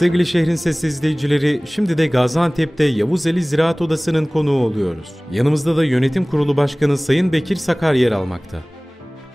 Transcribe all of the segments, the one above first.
Sevgili şehrin ses izleyicileri, şimdi de Gaziantep'te Yavuz Ali Ziraat Odası'nın konuğu oluyoruz. Yanımızda da Yönetim Kurulu Başkanı Sayın Bekir Sakar yer almakta.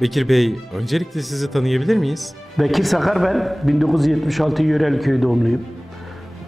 Bekir Bey, öncelikle sizi tanıyabilir miyiz? Bekir Sakar ben 1976 Yörel köy doğumluyum.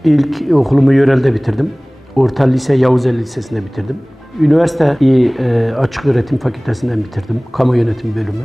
İlk okulumu Yörel'de bitirdim. Orta lise Yavuzeli Lisesi'nde bitirdim. Üniversiteyi e, Açık Öğretim Fakültesinden bitirdim. Kamu Yönetim bölümü.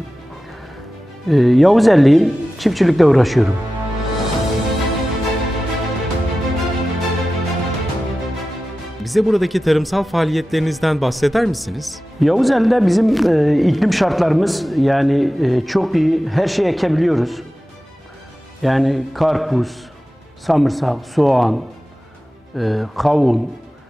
E, Yavuzelliyim. Çiftçilikle uğraşıyorum. Bize buradaki tarımsal faaliyetlerinizden bahseder misiniz? Yavuzel'de bizim e, iklim şartlarımız yani e, çok iyi. Her şeyi ekebiliyoruz. Yani karpuz, samırsak, soğan, e, kavun,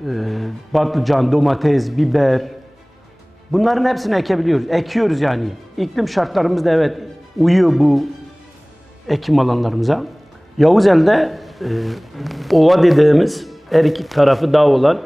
e, patlıcan, domates, biber. Bunların hepsini ekebiliyoruz. Ekiyoruz yani. İklim şartlarımız da evet uyuyor bu ekim alanlarımıza. Yavuzel'de e, ova dediğimiz her iki tarafı dağ olan,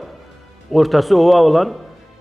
ortası ova olan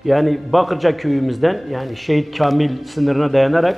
yani Bakırca köyümüzden yani Şehit Kamil sınırına dayanarak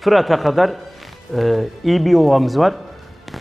Fırat'a kadar e, iyi bir ovamız var.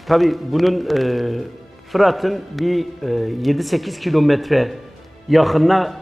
Tabi bunun e, Fırat'ın bir e, 7-8 kilometre yakınına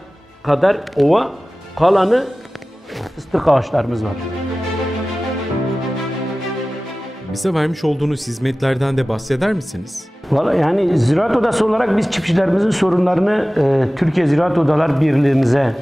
kadar ova, kalanı fıstık ağaçlarımız var. Bize vermiş olduğunuz hizmetlerden de bahseder misiniz? Valla yani Ziraat Odası olarak biz çiftçilerimizin sorunlarını e, Türkiye Ziraat Odalar Birliği'mize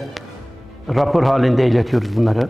rapor halinde iletiyoruz bunları.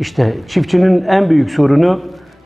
İşte çiftçinin en büyük sorunu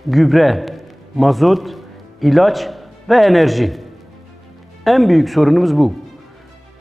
gübre, mazot, ilaç ve enerji. En büyük sorunumuz bu.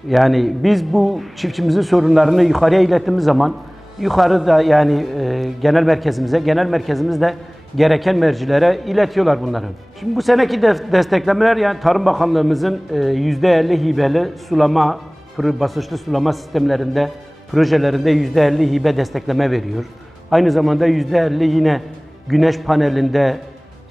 Yani biz bu çiftçimizin sorunlarını yukarıya ilettiğimiz zaman yukarıda yani e, genel merkezimize, genel merkezimiz de gereken mercilere iletiyorlar bunları. Şimdi bu seneki de desteklemeler yani Tarım Bakanlığımızın e, %50 hibeli sulama, basınçlı sulama sistemlerinde, projelerinde %50 hibe destekleme veriyor. Aynı zamanda %50 yine güneş panelinde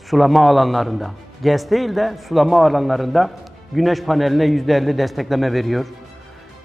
sulama alanlarında, GES değil de sulama alanlarında güneş paneline %50 destekleme veriyor.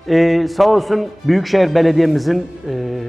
Ee, sağ olsun Büyükşehir Belediye'mizin e,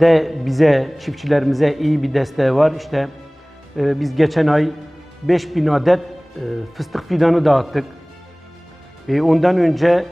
de bize, çiftçilerimize iyi bir desteği var. İşte e, biz geçen ay 5000 adet e, fıstık fidanı dağıttık. E, ondan önce e,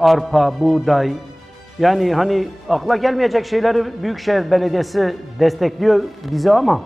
arpa, buğday, yani hani akla gelmeyecek şeyleri Büyükşehir Belediyesi destekliyor bize ama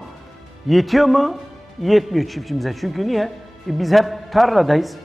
yetiyor mu? Yetmiyor çiftçimize. Çünkü niye? E, biz hep tarladayız,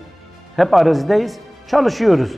hep arazideyiz, çalışıyoruz.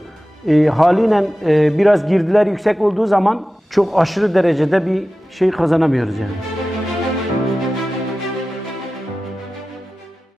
E, haliyle e, biraz girdiler yüksek olduğu zaman çok aşırı derecede bir şey kazanamıyoruz yani.